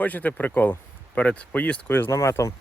Хочете прикол? Перед поїздкою з наметом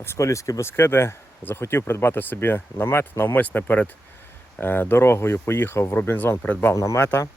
в Сколівські Бескиди захотів придбати собі намет. Навмисне перед е, дорогою поїхав в Робінзон, придбав намета.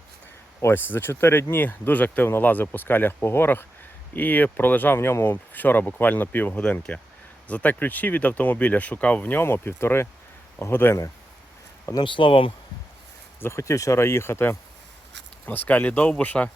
Ось за 4 дні дуже активно лазив по скалях по горах і пролежав в ньому вчора буквально півгодинки. Зате ключі від автомобіля шукав в ньому півтори години. Одним словом, захотів вчора їхати на скалі Довбуша.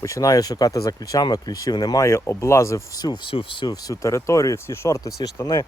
Починаю шукати за ключами, ключів немає, облазив всю, всю, всю, всю територію, всі шорти, всі штани,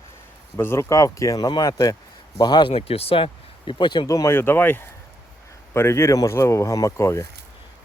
безрукавки, намети, багажники, все. І потім думаю, давай перевірю, можливо, в гамакові.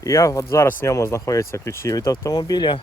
І я от зараз в ньому знаходяться ключі від автомобіля.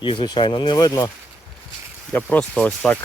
Їх, звичайно, не видно. Я просто ось так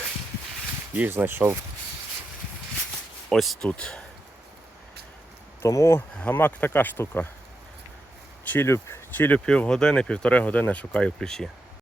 їх знайшов ось тут. Тому гамак така штука. Чилю, чилю півгодини, півтори години шукаю ключі.